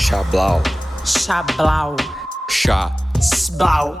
Chablau. Chablau. Chá. Sblau.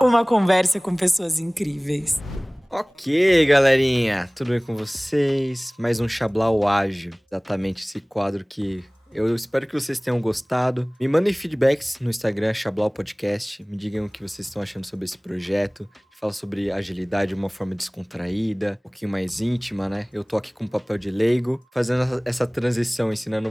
Uma conversa com pessoas incríveis. Ok, galerinha, tudo bem com vocês? Mais um Chablau ágil, exatamente esse quadro que eu espero que vocês tenham gostado. Me mandem feedbacks no Instagram, Chablau Podcast. Me digam o que vocês estão achando sobre esse projeto. Fala sobre agilidade de uma forma descontraída, um pouquinho mais íntima, né? Eu tô aqui com papel de leigo, fazendo essa transição, ensinando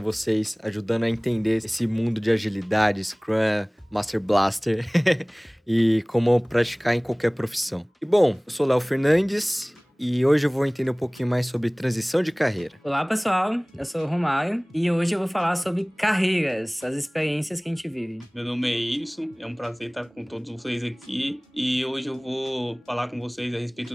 vocês, ajudando a entender esse mundo de agilidade, Scrum, Master Blaster e como praticar em qualquer profissão. E bom, eu sou Léo Fernandes e hoje eu vou entender um pouquinho mais sobre transição de carreira. Olá, pessoal. Eu sou o Romário e hoje eu vou falar sobre carreiras, as experiências que a gente vive. Meu nome é Ilson, é um prazer estar com todos vocês aqui e hoje eu vou falar com vocês a respeito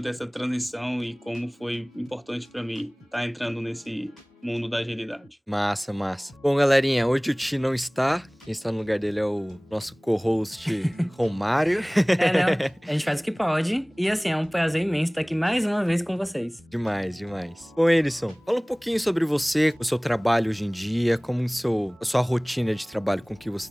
dessa transição e como foi importante para mim estar entrando nesse mundo da agilidade. Massa, massa. Bom, galerinha, hoje o Ti não está. Quem está no lugar dele é o nosso co-host Romário. É, né? A gente faz o que pode. E assim, é um prazer imenso estar aqui mais uma vez com vocês. Demais, demais. Bom, Edson, fala um pouquinho sobre você, o seu trabalho hoje em dia, como seu, a sua rotina de trabalho, com que você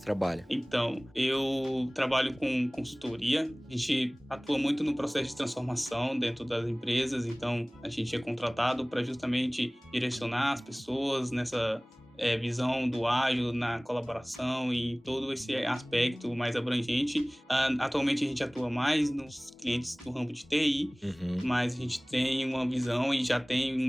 trabalha. Então, eu trabalho com consultoria. A gente atua muito no processo de transformação dentro das empresas, então a gente é contratado para justamente direcionar as pessoas nessa é, visão do ágil, na colaboração e todo esse aspecto mais abrangente. Uh, atualmente a gente atua mais nos clientes do ramo de TI, uhum. mas a gente tem uma visão e já tem um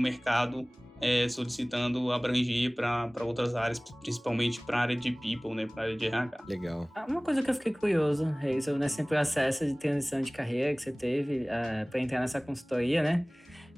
mercado é, solicitando abranger para outras áreas, principalmente para a área de people, né, para a área de RH. Legal. Ah, uma coisa que eu fiquei curioso, Reis, nesse processo de transição de carreira que você teve uh, para entrar nessa consultoria, né?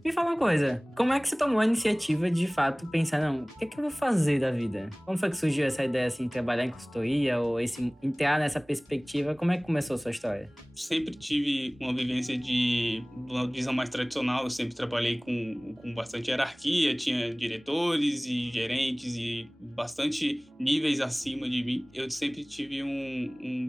Me fala uma coisa, como é que você tomou a iniciativa de, fato pensar, não, o que é que eu vou fazer da vida? Como foi que surgiu essa ideia, assim, trabalhar em consultoria ou esse, entrar nessa perspectiva? Como é que começou a sua história? Sempre tive uma vivência de uma visão mais tradicional, eu sempre trabalhei com, com bastante hierarquia, tinha diretores e gerentes e bastante níveis acima de mim. Eu sempre tive um, um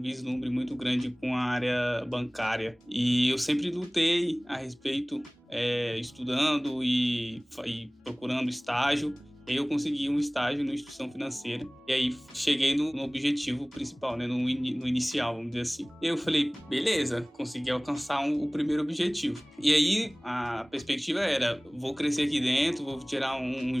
vislumbre muito grande com a área bancária e eu sempre lutei a respeito é, estudando e, e procurando estágio eu consegui um estágio na instituição financeira e aí cheguei no, no objetivo principal, né, no, in, no, inicial, vamos dizer assim. E eu falei, beleza, consegui alcançar um, o primeiro objetivo. E aí a perspectiva era, vou crescer aqui dentro, vou tirar um, um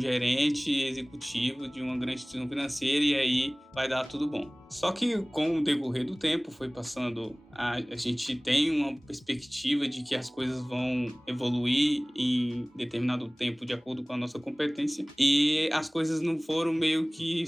gerente executivo de uma grande instituição financeira e aí vai dar tudo bom. Só que com o decorrer do tempo foi passando, a, a gente tem uma perspectiva de que as coisas vão evoluir em determinado tempo de acordo com a nossa competência e as coisas não foram meio que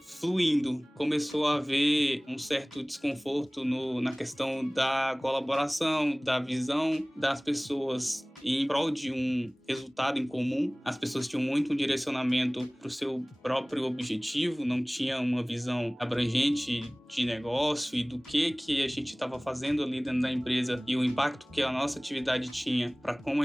fluindo. Começou a haver um certo desconforto no, na questão da colaboração, da visão das pessoas em prol de um resultado em comum. As pessoas tinham muito um direcionamento para o seu próprio objetivo, não tinha uma visão abrangente de negócio e do que que a gente estava fazendo ali dentro da empresa e o impacto que a nossa atividade tinha para com a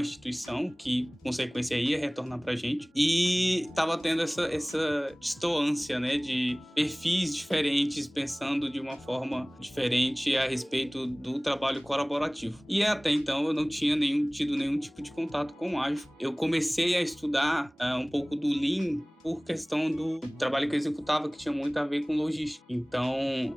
instituição, que consequência ia retornar para a gente. E estava tendo essa essa distância, né, de perfis diferentes pensando de uma forma diferente a respeito do trabalho colaborativo. E até então eu não tinha nenhum tido nenhum tipo de contato com o ágil. Eu comecei a estudar uh, um pouco do Lean por questão do trabalho que eu executava que tinha muito a ver com logística. Então,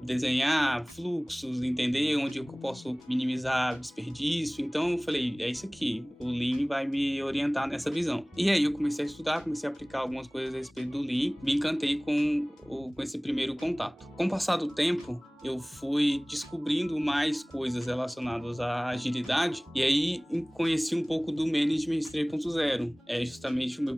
desenhar fluxos, entender onde eu posso minimizar desperdício. Então, eu falei, é isso aqui, o Lean vai me orientar nessa visão. E aí eu comecei a estudar, comecei a aplicar algumas coisas a respeito do Lean, me encantei com, o, com esse primeiro contato. Com o passar do tempo, eu fui descobrindo mais coisas relacionadas à agilidade e aí conheci um pouco do Management 3.0. É justamente o meu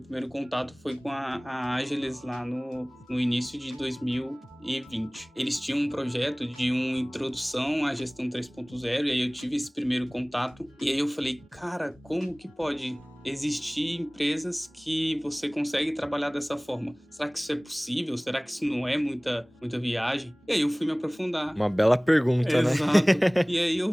primeiro contato foi com a, a Agiles lá no, no início de 2020. Eles tinham um projeto de uma introdução à gestão 3.0 e aí eu tive esse primeiro contato e aí eu falei, cara, como que pode existir empresas que você consegue trabalhar dessa forma. Será que isso é possível? Será que isso não é muita, muita viagem? E aí eu fui me aprofundar. Uma bela pergunta, né? Exato. né? e aí eu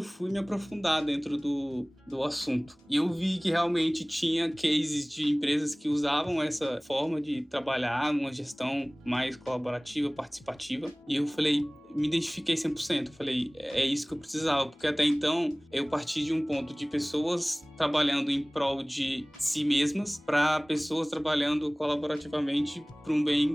fui me aprofundar dentro do, do assunto. E eu vi que realmente tinha cases de empresas que usavam essa forma de trabalhar, uma gestão mais colaborativa, participativa. E eu falei, me identifiquei 100%. Falei, é isso que eu precisava, porque até então eu parti de um ponto de pessoas trabalhando em prol de si mesmas para pessoas trabalhando colaborativamente para um bem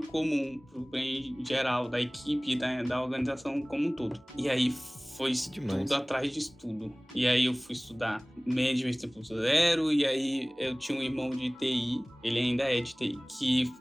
comum, para o bem geral da equipe, da, da organização como um todo. E aí foi Demais. tudo atrás de estudo. E aí eu fui estudar Management 3.0 e aí eu tinha um irmão de TI, ele ainda é de TI, que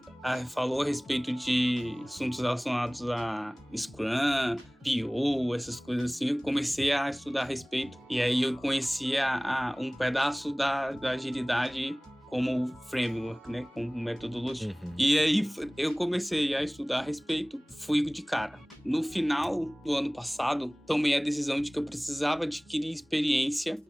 falou a respeito de assuntos relacionados a Scrum, PO, essas coisas assim. Eu comecei a estudar a respeito e aí eu conheci a, a um pedaço da, da agilidade como framework, né, como metodologia. Uhum. E aí eu comecei a estudar a respeito, fui de cara. No final do ano passado, tomei a decisão de que eu precisava adquirir experiência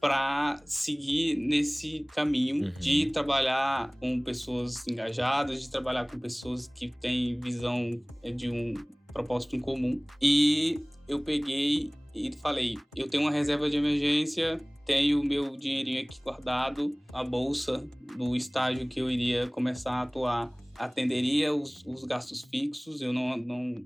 para seguir nesse caminho Uhum. de trabalhar com pessoas engajadas, de trabalhar com pessoas que têm visão eh, de um propósito em comum. E eu peguei e falei: eu tenho uma reserva de emergência, tenho o meu dinheirinho aqui guardado, a bolsa do estágio que eu iria começar a atuar atenderia os, os gastos fixos, eu não, não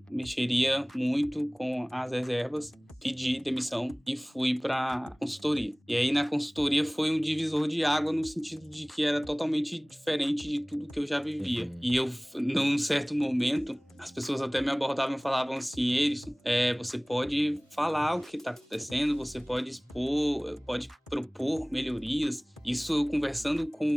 mexeria muito com as reservas. Pedi demissão e fui para consultoria. E aí na consultoria foi um divisor de água no sentido de que era totalmente diferente de tudo que eu já vivia. Uhum. E eu, num certo momento, as pessoas até me abordavam e falavam assim, Erison, é, você pode falar o que está acontecendo, você pode expor, pode propor melhorias. Isso eu conversando com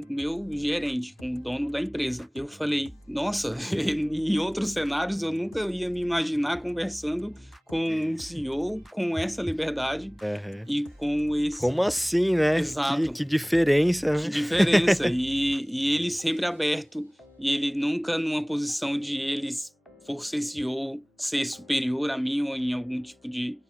o meu gerente, com o dono da empresa. Eu falei, nossa, em outros cenários eu nunca ia me imaginar conversando com um CEO com essa liberdade Uhum. e com esse Como assim, né? Exato. Que, que diferença, que né? diferença. e, e ele sempre aberto, e ele nunca numa posição de eles, por ser CEO, ser superior a mim ou em algum tipo de,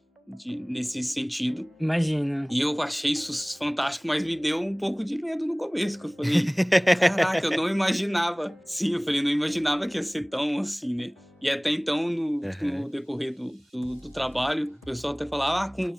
de. nesse sentido. Imagina. E eu achei isso fantástico, mas me deu um pouco de medo no começo, que eu falei, caraca, eu não imaginava. Sim, eu falei, não imaginava que ia ser tão assim, né? E até então, no, Uhum. no decorrer do, do, do trabalho, o pessoal até falava, ah, com-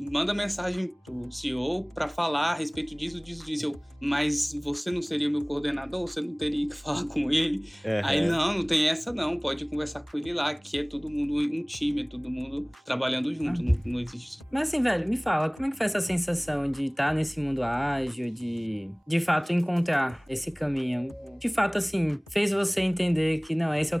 manda mensagem pro CEO para falar a respeito disso, disso, disso. Eu, mas você não seria meu coordenador? Você não teria que falar com ele? Aí, Uhum. não, não tem essa não, pode conversar com ele lá, que é todo mundo um time, é todo mundo trabalhando junto, Ah. não, não existe isso. Mas assim, velho, me fala, como é que foi essa sensação de estar nesse mundo ágil, de de fato encontrar esse caminho? De fato, assim, fez você entender que não, esse é o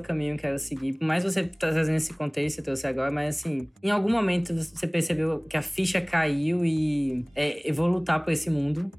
caminho que eu quero seguir. Por mais você tá trazendo esse contexto que você trouxe agora, mas assim, em algum momento você percebeu que a ficha caiu e é, eu vou lutar por esse mundo.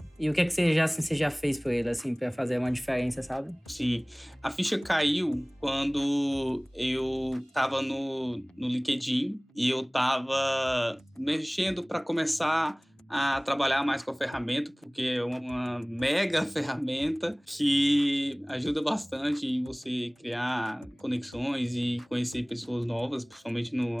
E o que é que você já, assim, você já fez por ele, assim, pra fazer uma diferença, sabe? Sim, a ficha caiu quando eu tava no, no LinkedIn e eu tava mexendo para começar a trabalhar mais com a ferramenta, porque é uma, mega ferramenta que ajuda bastante em você criar conexões e conhecer pessoas novas, principalmente no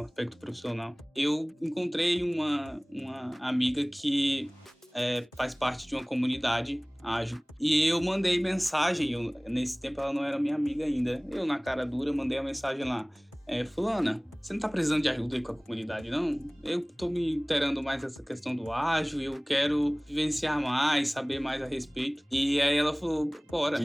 aspecto profissional. Eu encontrei uma, uma amiga que é, faz parte de uma comunidade ágil. E eu mandei mensagem, eu- nesse tempo ela não era minha amiga ainda. Eu, na cara dura, mandei a mensagem lá. É, fulana, você não tá precisando de ajuda aí com a comunidade, não? Eu tô me inteirando mais dessa questão do ágil, eu quero vivenciar mais, saber mais a respeito. E aí ela falou, bora. Que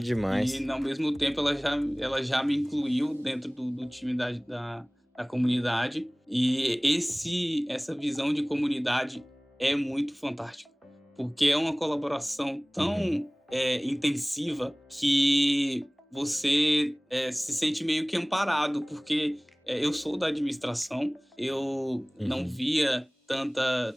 demais. E ao mesmo tempo ela já, ela já me incluiu dentro do, do time da, da, da comunidade. E esse, essa visão de comunidade é muito fantástica. Porque é uma colaboração tão Uhum. é, intensiva que você é, se sente meio que amparado, porque eu sou da administração, eu não Uhum. via tanta,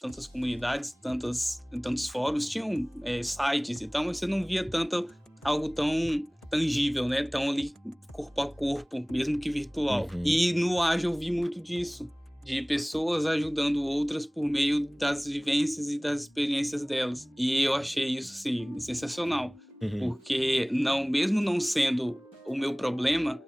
tantas comunidades, tantas, tantos fóruns, tinham é, sites e tal, mas você não via tanto algo tão tangível, né? Tão ali corpo a corpo, mesmo que virtual. Uhum. E no ágil eu vi muito disso, de pessoas ajudando outras por meio das vivências e das experiências delas. E eu achei isso assim sensacional, Uhum. porque não, mesmo não sendo o meu problema,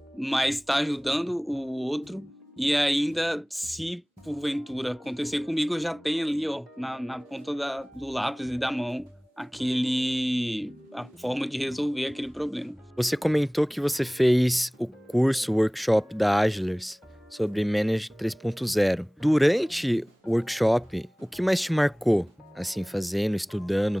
mas está ajudando o outro e ainda se porventura acontecer comigo, eu já tenho ali, ó, na, na ponta da, do lápis e da mão aquele a forma de resolver aquele problema. Você comentou que você fez o curso, o workshop da Agilers sobre Manage 3.0. Durante o workshop, o que mais te marcou? Assim, fazendo, estudando,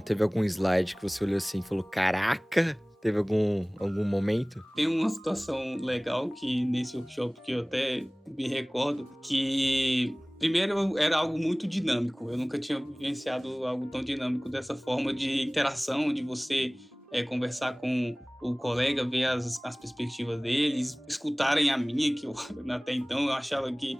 teve algum slide que você olhou assim e falou: Caraca! Teve algum, algum momento? Tem uma situação legal que nesse workshop que eu até me recordo que Primeiro, era algo muito dinâmico. Eu nunca tinha vivenciado algo tão dinâmico dessa forma de interação, de você é, conversar com o colega, ver as, as perspectivas deles, escutarem a minha, que eu, até então eu achava que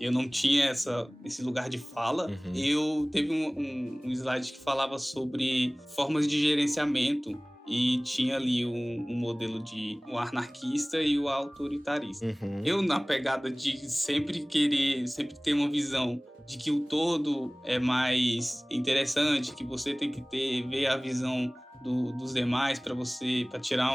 eu não tinha essa, esse lugar de fala. Uhum. Eu teve um, um, um, slide que falava sobre formas de gerenciamento e tinha ali um, um modelo de o um anarquista e o autoritarista. Uhum. Eu na pegada de sempre querer, sempre ter uma visão de que o todo é mais interessante, que você tem que ter ver a visão do, dos demais para você para tirar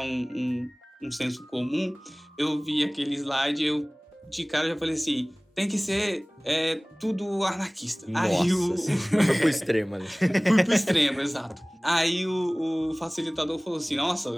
um, um, um senso comum. Eu vi aquele slide, eu de cara já falei assim, tem que ser é, tudo anarquista. Nossa, Aí o. Foi pro extremo ali. Foi pro extremo, exato. Aí o, o, facilitador falou assim: nossa,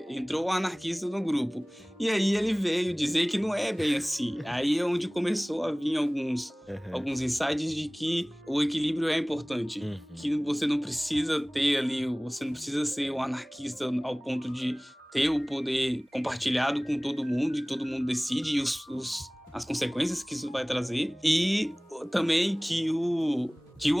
entrou o um anarquista no grupo. E aí ele veio dizer que não é bem assim. Aí é onde começou a vir alguns, uhum. alguns insights de que o equilíbrio é importante. Uhum. Que você não precisa ter ali, você não precisa ser um anarquista ao ponto de ter o poder compartilhado com todo mundo e todo mundo decide e os, os as consequências que isso vai trazer e também que o que o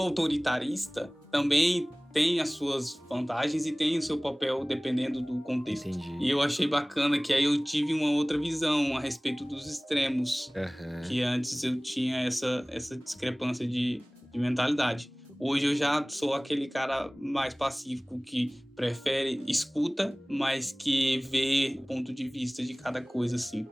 autoritarista também tem as suas vantagens e tem o seu papel dependendo do contexto. Entendi. E eu achei bacana que aí eu tive uma outra visão a respeito dos extremos, uhum. que antes eu tinha essa, essa discrepância de, de mentalidade. Hoje eu já sou aquele cara mais pacífico que prefere escuta, mas que vê o ponto de vista de cada coisa assim.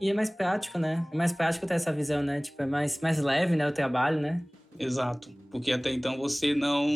E é mais prático, né? É mais prático ter essa visão, né? Tipo, é mais, mais leve, né? O trabalho, né? Exato, porque até então você não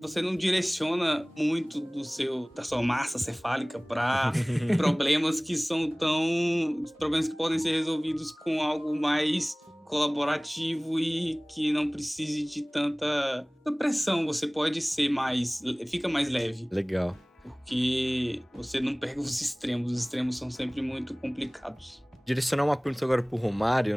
você não direciona muito do seu da sua massa cefálica para problemas que são tão problemas que podem ser resolvidos com algo mais colaborativo e que não precise de tanta pressão. Você pode ser mais fica mais leve. Legal. Porque você não pega os extremos. Os extremos são sempre muito complicados direcionar uma pergunta agora pro Romário,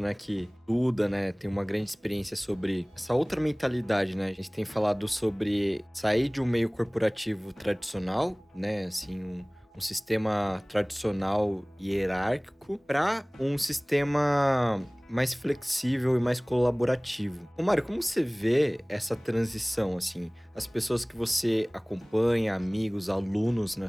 né, que estuda, né, tem uma grande experiência sobre essa outra mentalidade, né? A gente tem falado sobre sair de um meio corporativo tradicional, né, assim, um, um sistema tradicional hierárquico para um sistema mais flexível e mais colaborativo. Ô Mário, como você vê essa transição, assim? As pessoas que você acompanha, amigos, alunos, né,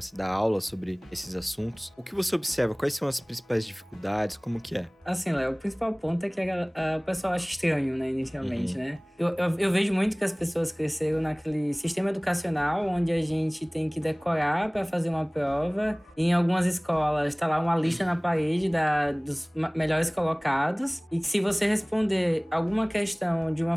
você dá aula sobre esses assuntos. O que você observa? Quais são as principais dificuldades? Como que é? Assim, Léo, o principal ponto é que a, a, o pessoal acha estranho, né, inicialmente, uhum. né? Eu, eu, eu, vejo muito que as pessoas cresceram naquele sistema educacional onde a gente tem que decorar para fazer uma prova. Em algumas escolas está lá uma lista na parede da, dos melhores colocados e que se você responder alguma questão de uma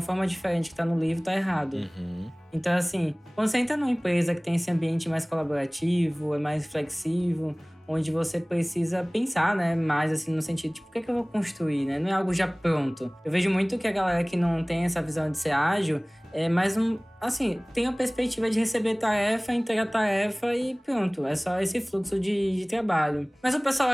forma diferente que está no livro, tá errado. Uhum. Então, assim, quando você entra numa empresa que tem esse ambiente mais colaborativo, é mais flexível, onde você precisa pensar, né, mais assim no sentido de por que, que eu vou construir, né? Não é algo já pronto. Eu vejo muito que a galera que não tem essa visão de ser ágil é mais um, assim, tem a perspectiva de receber tarefa, entregar tarefa e pronto. É só esse fluxo de, de trabalho. Mas o pessoal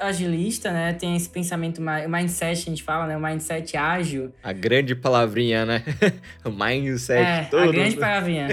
agilista, né, tem esse pensamento, o mindset, a gente fala, né, o mindset ágil. A grande palavrinha, né? o mindset. É, todo. a grande palavrinha.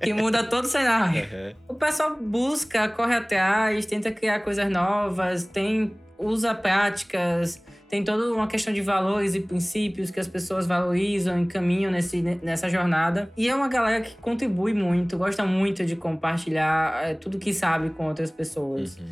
que muda todo o cenário. Uhum. O pessoal busca, corre atrás, tenta criar coisas novas, tem usa práticas tem toda uma questão de valores e princípios que as pessoas valorizam e caminham nesse, nessa jornada. E é uma galera que contribui muito, gosta muito de compartilhar é, tudo que sabe com outras pessoas. Uhum.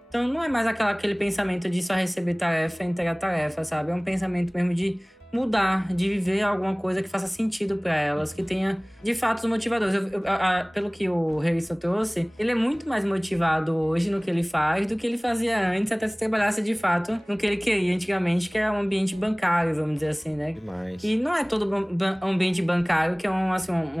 Então não é mais aquela, aquele pensamento de só receber tarefa e entregar tarefa, sabe? É um pensamento mesmo de mudar, de viver alguma coisa que faça sentido para elas, que tenha de fato os motivadores. Eu, eu, a, a, pelo que o Harrison trouxe, ele é muito mais motivado hoje no que ele faz do que ele fazia antes, até se trabalhasse de fato no que ele queria antigamente, que era um ambiente bancário, vamos dizer assim, né? Demais. E não é todo ambiente bancário que é um, assim, um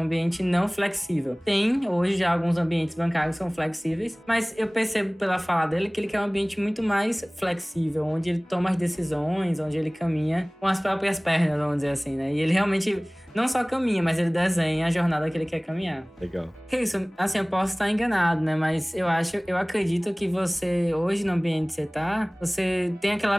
ambiente não flexível. Tem hoje já alguns ambientes bancários que são flexíveis, mas eu percebo pela fala dele que ele quer um ambiente muito mais flexível, onde ele toma as decisões, onde ele caminha com as próprias pernas, vamos dizer assim, né? E ele realmente não só caminha, mas ele desenha a jornada que ele quer caminhar. Legal. É isso, assim, eu posso estar enganado, né? Mas eu acho, eu acredito que você, hoje no ambiente que você tá, você tem aquela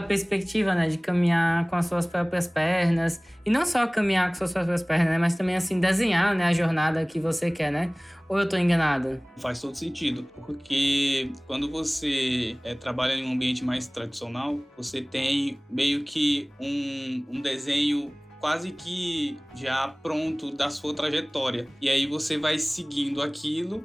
perspectiva, né, de caminhar com as suas próprias pernas. E não só caminhar com as suas próprias pernas, né? Mas também, assim, desenhar, né, a jornada que você quer, né? Ou eu tô enganado? Faz todo sentido, porque quando você é, trabalha em um ambiente mais tradicional, você tem meio que um, um desenho quase que já pronto da sua trajetória. E aí você vai seguindo aquilo,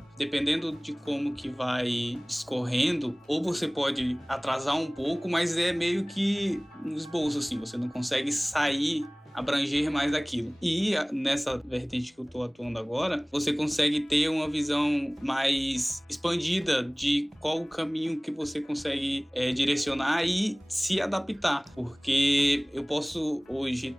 dependendo de como que vai escorrendo, ou você pode atrasar um pouco, mas é meio que um esboço assim, você não consegue sair abranger mais daquilo. E nessa vertente que eu estou atuando agora, você consegue ter uma visão mais expandida de qual o caminho que você consegue é, direcionar e se adaptar, porque eu posso hoje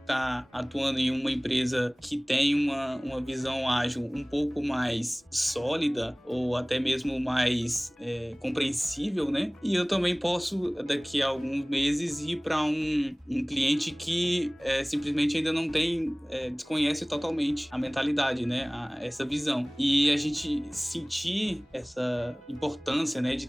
estar tá atuando em uma empresa que tem uma, uma visão ágil um pouco mais sólida ou até mesmo mais é, compreensível, né? E eu também posso daqui a alguns meses ir para um, um cliente que é, simplesmente ainda não tem, é, desconhece totalmente a mentalidade, né? A, essa visão. E a gente sentir essa importância, né, de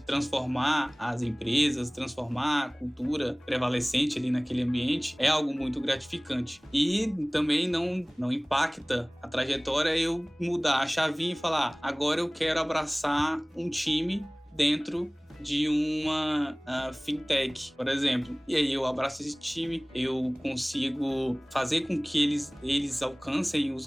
transformar as empresas, transformar a cultura prevalecente ali naquele ambiente, é algo muito gratificante. E também não, não impacta a trajetória eu mudar a chavinha e falar: agora eu quero abraçar um time dentro de uma uh, fintech, por exemplo. E aí eu abraço esse time, eu consigo fazer com que eles, eles alcancem os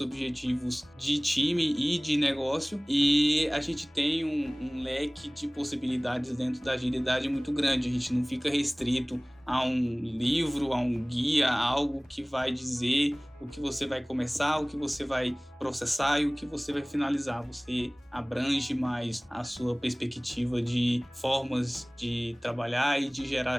objetivos de time e de negócio e a gente tem um, um leque de possibilidades dentro da agilidade muito grande. A gente não fica restrito a um livro, a um guia, algo que vai dizer o que você vai começar, o que você vai processar e o que você vai finalizar. Você abrange mais a sua perspectiva de formas de trabalhar e de gerar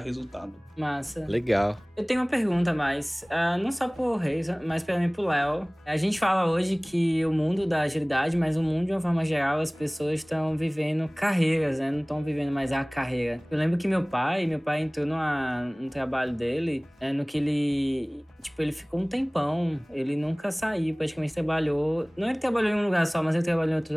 resultado. Massa. Legal. Eu tenho uma pergunta mais, uh, não só pro Reis, mas para mim pro Léo. A gente fala hoje que o mundo da agilidade, mas o mundo de uma forma geral, as pessoas estão vivendo carreiras, né? Não estão vivendo mais a carreira. Eu lembro que meu pai, meu pai entrou numa, no trabalho dele, é, no que ele tipo, ele ficou um tempão, ele nunca saiu, praticamente trabalhou. Não ele trabalhou em um lugar só, mas ele trabalhou em outros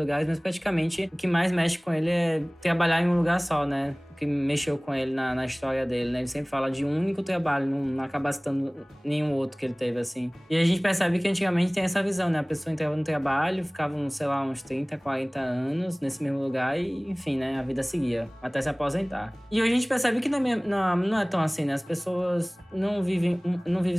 lugares, mas praticamente o que mais mexe com ele é trabalhar em um lugar só, né? Que mexeu com ele na, na história dele, né? Ele sempre fala de um único trabalho, não, não acaba citando nenhum outro que ele teve, assim. E a gente percebe que antigamente tem essa visão, né? A pessoa entrava no trabalho, ficava, sei lá, uns 30, 40 anos nesse mesmo lugar e, enfim, né? A vida seguia, até se aposentar. E hoje a gente percebe que não é, não, não é tão assim, né? As pessoas não vivem, não vivem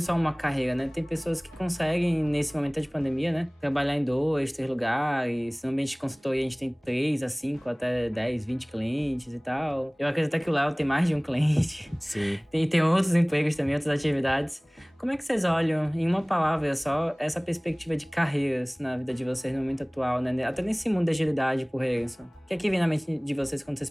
só uma carreira, né? Tem pessoas que conseguem, nesse momento de pandemia, né? Trabalhar em dois, três lugares. No ambiente de consultoria a gente tem três a cinco, até 10, 20 clientes e tal. Eu acredito que o Léo tem mais de um cliente. Sim. Tem, tem outros empregos também, outras atividades. Como é que vocês olham, em uma palavra só, essa perspectiva de carreiras na vida de vocês no momento atual, né? Até nesse mundo da agilidade, por Harrison. O que é que vem na mente de vocês quando vocês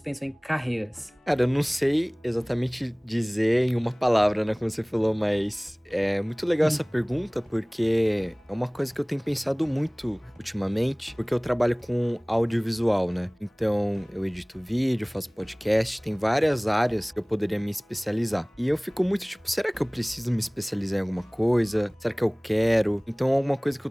pensam em carreiras? Cara, eu não sei exatamente dizer em uma palavra, né? Como você falou, mas é muito legal essa pergunta porque é uma coisa que eu tenho pensado muito ultimamente, porque eu trabalho com audiovisual, né? Então, eu edito vídeo, faço podcast, tem várias áreas que eu poderia me especializar. E eu fico muito tipo, será que eu preciso me especializar em alguma coisa? Será que eu quero? Então, é alguma coisa que eu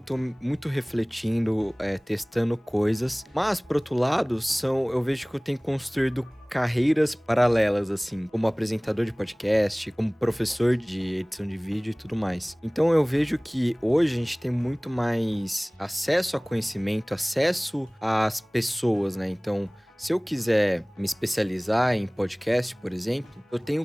tô muito refletindo, é, testando coisas. Mas, por outro lado, são eu vejo que eu tenho construído carreiras paralelas, assim, como apresentador de podcast, como professor de edição de vídeo e tudo mais. Então eu vejo que hoje a gente tem muito mais acesso a conhecimento, acesso às pessoas, né? Então, se eu quiser me especializar em podcast, por exemplo, eu tenho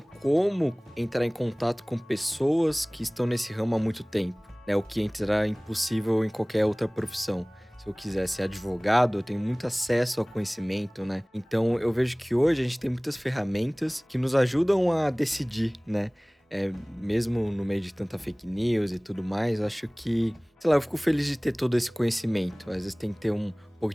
como entrar em contato com pessoas que estão nesse ramo há muito tempo, né? O que entrará impossível em qualquer outra profissão. Se eu quiser ser advogado, eu tenho muito acesso ao conhecimento, né? Então eu vejo que hoje a gente tem muitas ferramentas que nos ajudam a decidir, né? É, mesmo no meio de tanta fake news e tudo mais, eu acho que, sei lá, eu fico feliz de ter todo esse conhecimento. Às vezes tem que ter um, pouco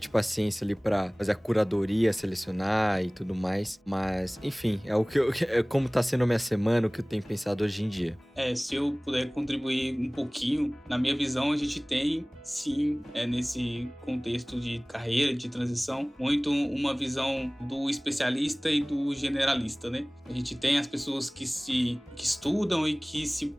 de paciência ali para fazer a curadoria, selecionar e tudo mais. Mas, enfim, é o que eu, é como tá sendo a minha semana, o que eu tenho pensado hoje em dia. É, se eu puder contribuir um pouquinho, na minha visão, a gente tem sim, é, nesse contexto de carreira, de transição, muito uma visão do especialista e do generalista, né? A gente tem as pessoas que se que estudam e que se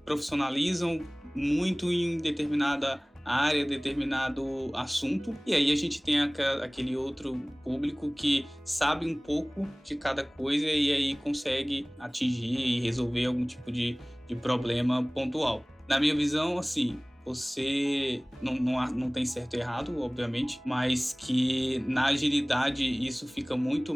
profissionalizam muito em determinada área, determinado assunto, e aí a gente tem aquele outro público que sabe um pouco de cada coisa e aí consegue atingir e resolver algum tipo de, de problema pontual. Na minha visão, assim, você não, não, não tem certo e errado, obviamente, mas que na agilidade isso fica muito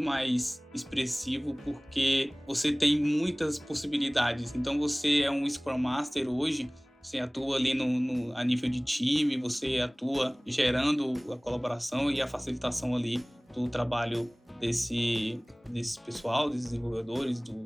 mais expressivo porque você tem muitas possibilidades. Então você é um Scrum Master hoje, você atua ali no, no, a nível de time, você atua gerando a colaboração e a facilitação ali do trabalho desse, desse pessoal, desses desenvolvedores, do,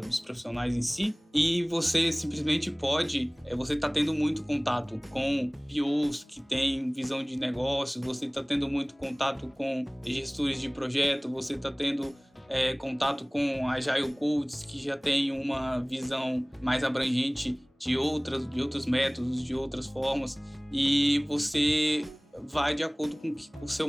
dos profissionais em si, e você simplesmente pode, é, você está tendo muito contato com POs que têm visão de negócio, você está tendo muito contato com gestores de projeto, você está tendo é, contato com Agile Coaches que já tem uma visão mais abrangente de outras, de outros métodos, de outras formas, e você vai de acordo com o que o seu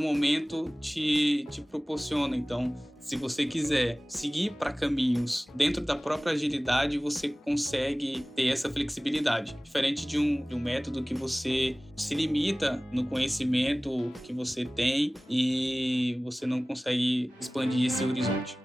momento te, te proporciona. Então, se você quiser seguir para caminhos dentro da própria agilidade, você consegue ter essa flexibilidade. Diferente de um, de um método que você se limita no conhecimento que você tem e você não consegue expandir esse horizonte.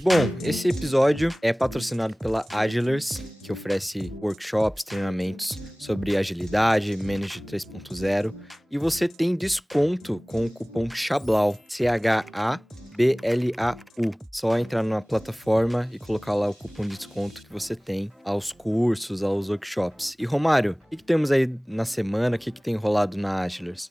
Bom, esse episódio é patrocinado pela Agilers, que oferece workshops, treinamentos sobre agilidade, Manage 3.0, e você tem desconto com o cupom CHABLAU, C-H-A B-L-A-U. Só entrar na plataforma e colocar lá o cupom de desconto que você tem aos cursos, aos workshops. E Romário, o que, que temos aí na semana? O que, que tem rolado na Agilers?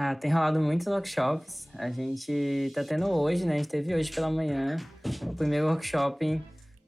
Ah, tem rolado muitos workshops. A gente tá tendo hoje, né? A gente teve hoje pela manhã o primeiro workshop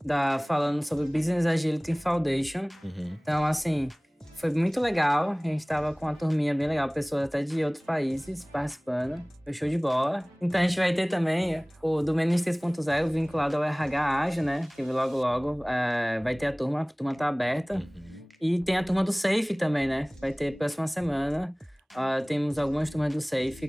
da, falando sobre Business Agility Foundation. Uhum. Então, assim, foi muito legal. A gente tava com uma turminha bem legal, pessoas até de outros países participando. Foi show de bola. Então a gente vai ter também o do Menos 3.0 vinculado ao RH Ágil, né? Que logo, logo é, vai ter a turma, a turma tá aberta. Uhum. E tem a turma do Safe também, né? Vai ter próxima semana. Uh, temos algumas turmas do Safe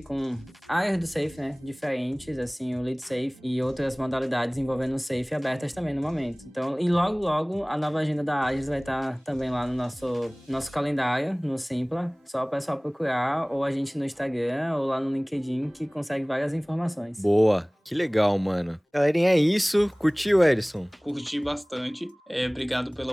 com áreas do Safe, né? Diferentes, assim, o Lead Safe e outras modalidades envolvendo o Safe abertas também no momento. Então, e logo, logo, a nova agenda da Agis vai estar também lá no nosso, nosso calendário, no Simpla. Só o pessoal procurar, ou a gente no Instagram, ou lá no LinkedIn, que consegue várias informações. Boa! Que legal, mano. Galerinha, é isso. Curtiu, Edson? Curti bastante. É, obrigado pela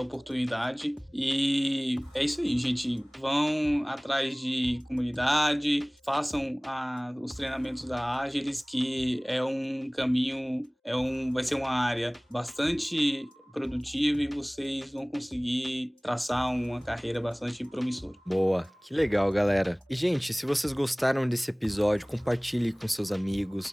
oportunidade. E é isso aí, gente. Vão atrás de comunidade, façam a, os treinamentos da Agilis, que é um caminho, é um, vai ser uma área bastante produtiva e vocês vão conseguir traçar uma carreira bastante promissora. Boa, que legal, galera. E gente, se vocês gostaram desse episódio, compartilhe com seus amigos,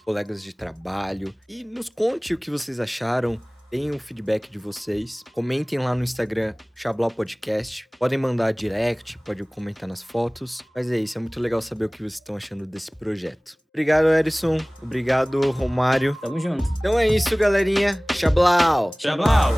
colegas de trabalho e nos conte o que vocês acharam. Deem o feedback de vocês. Comentem lá no Instagram, Chablau Podcast. Podem mandar direct, pode comentar nas fotos. Mas é isso, é muito legal saber o que vocês estão achando desse projeto. Obrigado, Erison. Obrigado, Romário. Tamo junto. Então é isso, galerinha. Chablau! Chablau!